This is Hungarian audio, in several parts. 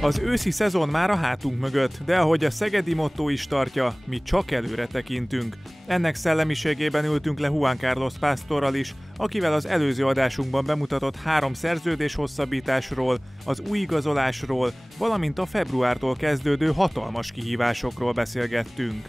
Az őszi szezon már a hátunk mögött, de ahogy a Szegedi motto is tartja, mi csak előre tekintünk. Ennek szellemiségében ültünk le Juan Carlos Pastorral is, akivel az előző adásunkban bemutatott három szerződés hosszabbításról, az új igazolásról, valamint a februártól kezdődő hatalmas kihívásokról beszélgettünk.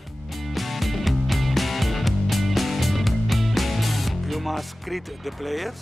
You must create the players,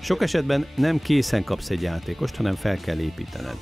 sok esetben nem készen kapsz egy játékost, hanem fel kell építened.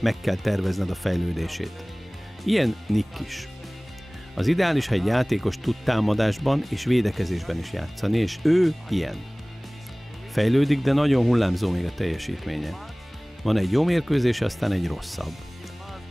Meg kell tervezned a fejlődését. Ilyen Nick is. Az ideális, ha egy játékos tud támadásban és védekezésben is játszani, és ő ilyen. Fejlődik, de nagyon hullámzó még a teljesítménye. Van egy jó mérkőzés, aztán egy rosszabb.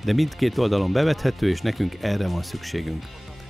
De mindkét oldalon bevethető, és nekünk erre van szükségünk.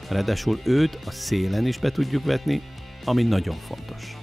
Ráadásul őt a szélen is be tudjuk vetni, ami nagyon fontos.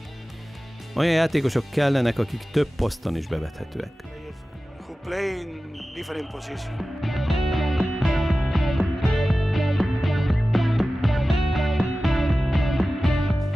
Olyan játékosok kellenek, akik több poszton is bevethetőek.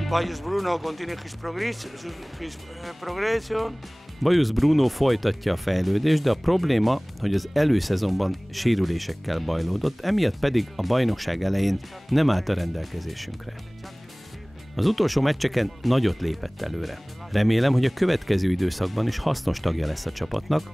Bayus Bruno continue his, progress, his uh, progression. Bajusz Bruno folytatja a fejlődést, de a probléma, hogy az előszezonban sérülésekkel bajlódott, emiatt pedig a bajnokság elején nem állt a rendelkezésünkre. Az utolsó meccseken nagyot lépett előre. Remélem, hogy a következő időszakban is hasznos tagja lesz a csapatnak,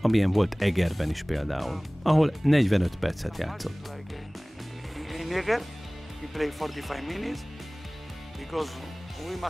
amilyen volt Egerben is például, ahol 45 percet játszott.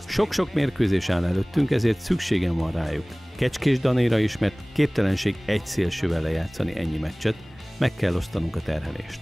Sok-sok mérkőzés áll előttünk, ezért szükségem van rájuk. Kecskés Danéra is, mert képtelenség egy szélsővel lejátszani ennyi meccset, meg kell osztanunk a terhelést.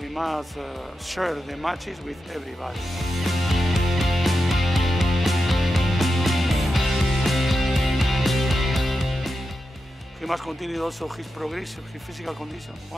We must uh, share the matches with everybody.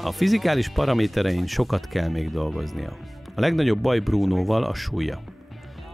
A fizikális paraméterein sokat kell még dolgoznia. A legnagyobb baj Brunoval a súlya.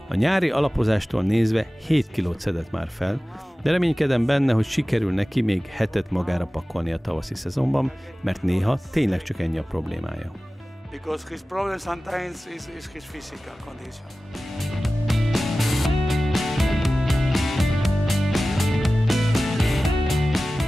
A nyári alapozástól nézve 7 kilót szedett már fel, de reménykedem benne, hogy sikerül neki még hetet magára pakolni a tavaszi szezonban, mert néha tényleg csak ennyi a problémája. Because his problem sometimes is, is his physical condition.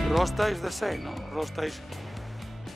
Rosta is the same, no? Rosta is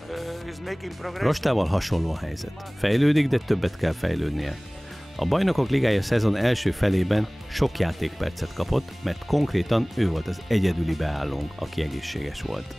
uh, Rostával hasonló a helyzet. Fejlődik, de többet kell fejlődnie. A Bajnokok Ligája szezon első felében sok játékpercet kapott, mert konkrétan ő volt az egyedüli beállónk, aki egészséges volt.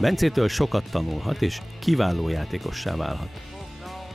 Bencétől sokat tanulhat, és kiváló játékossá válhat.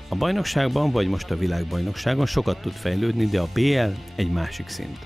A bajnokságban, vagy most a világbajnokságon sokat tud fejlődni, de a BL egy másik szint.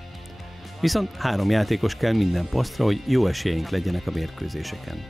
Viszont három játékos kell minden posztra, hogy jó esélyeink legyenek a mérkőzéseken.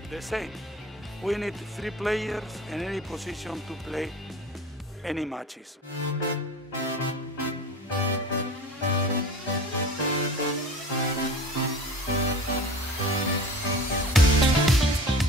Any matches.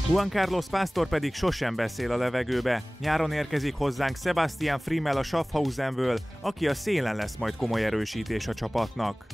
Juan Carlos Pásztor pedig sosem beszél a levegőbe. Nyáron érkezik hozzánk Sebastian Frimmel a Schaffhausenből, aki a szélen lesz majd komoly erősítés a csapatnak.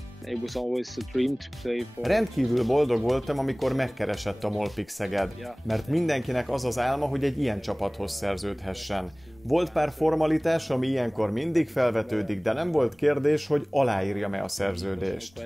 Rendkívül boldog voltam, amikor megkeresett a Molpix Szeged, mert mindenkinek az az álma, hogy egy ilyen csapathoz szerződhessen. Volt pár formalitás, ami ilyenkor mindig felvetődik, de nem volt kérdés, hogy aláírjam-e a szerződést.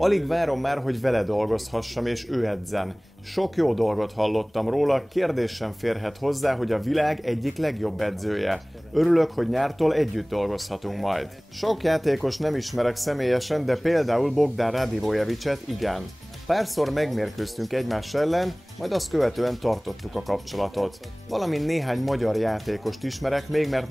Alig várom már, hogy vele dolgozhassam és ő edzen. Sok jó dolgot hallottam róla, kérdés férhet hozzá, hogy a világ egyik legjobb edzője. Örülök, hogy nyártól együtt dolgozhatunk majd. Sok játékos nem ismerek személyesen, de például Bogdán Radivojevicet igen. Párszor megmérkőztünk egymás ellen, majd azt követően tartottuk a kapcsolatot. Valamint néhány magyar játékost ismerek még, mert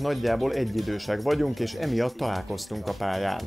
nagyjából egyidősek vagyunk, és emiatt találkoztunk a pályán.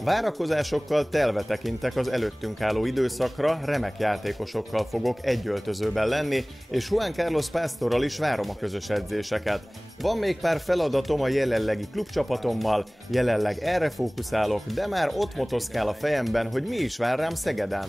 Várakozásokkal telve tekintek az előttünk álló időszakra, remek játékosokkal fogok egy öltözőben lenni, és Juan Carlos Pastorral is várom a közös edzéseket. Van még pár feladatom a jelenlegi klubcsapatommal, jelenleg erre fókuszálok, de már ott motoszkál a fejemben, hogy mi is vár rám Szegeden.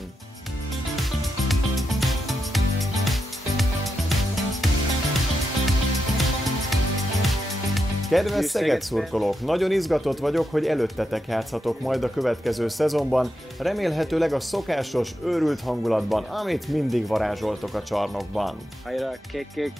Kedves Szeged szurkolók, nagyon izgatott vagyok, hogy előttetek játszhatok majd a következő szezonban, remélhetőleg a szokásos, őrült hangulatban, amit mindig varázsoltok a csarnokban. Hajrá, kék.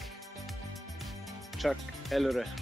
Csak előre.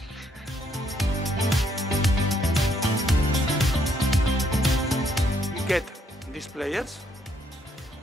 Get these players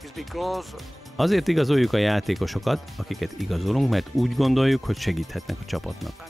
is because Azért igazoljuk a játékosokat, akiket igazolunk, mert úgy gondoljuk, hogy segíthetnek a csapatnak.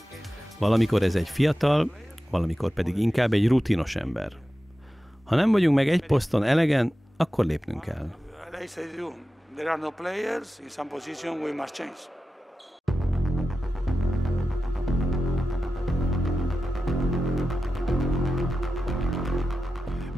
Valamikor ez egy fiatal, valamikor pedig inkább egy rutinos ember. Ha nem vagyunk meg egy poszton elegen, akkor lépnünk kell. change.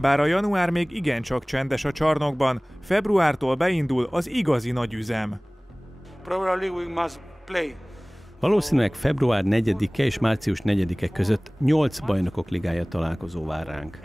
Bár a január még igencsak csendes a csarnokban, februártól beindul az igazi nagyüzem. Probably we must play Valószínűleg február 4-e és március 4-e között 8 bajnokok ligája találkozó vár ránk.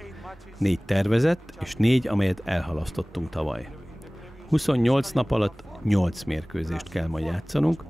Négy tervezett, és négy, amelyet elhalasztottunk tavaly. 28 nap alatt 8 mérkőzést kell majd játszanunk.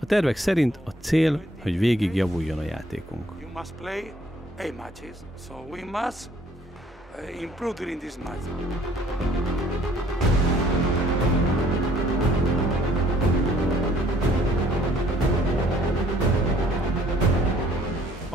A tervek szerint a cél, hogy végig javuljon a játékunk. uh, improve during this match.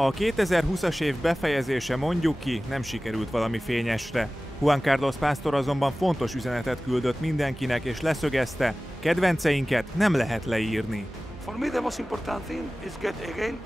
A 2020-as év befejezése mondjuk ki nem sikerült valami fényesre. Juan Carlos Pásztor azonban fontos üzenetet küldött mindenkinek és leszögezte, kedvenceinket nem lehet leírni.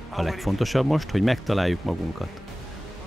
A legfontosabb most, hogy megtaláljuk magunkat.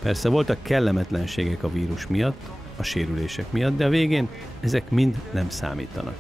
Persze voltak kellemetlenségek a vírus miatt, a sérülések miatt, de a végén ezek mind nem számítanak.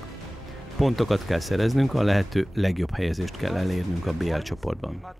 Pontokat kell szereznünk, a lehető legjobb helyezést kell elérnünk a BL csoportban.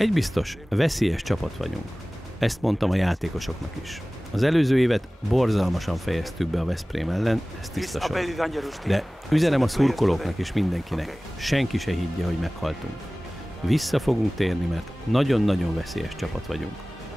Egy biztos, veszélyes csapat vagyunk. Ezt mondtam a játékosoknak is. Az előző évet borzalmasan fejeztük be a Veszprém ellen, ez tiszta sor. De üzenem a szurkolóknak és mindenkinek, senki se higgye, hogy meghaltunk. Vissza fogunk térni, mert nagyon-nagyon veszélyes csapat vagyunk.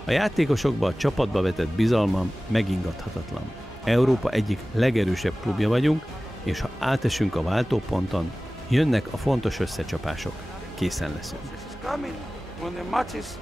A játékosokba, a csapatba vetett bizalmam megingathatatlan. Európa egyik legerősebb klubja vagyunk, és ha átesünk a váltóponton, jönnek a fontos összecsapások. Készen leszünk. When the matches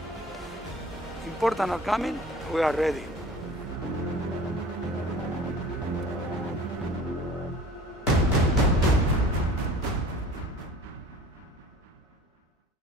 important are coming, we are ready.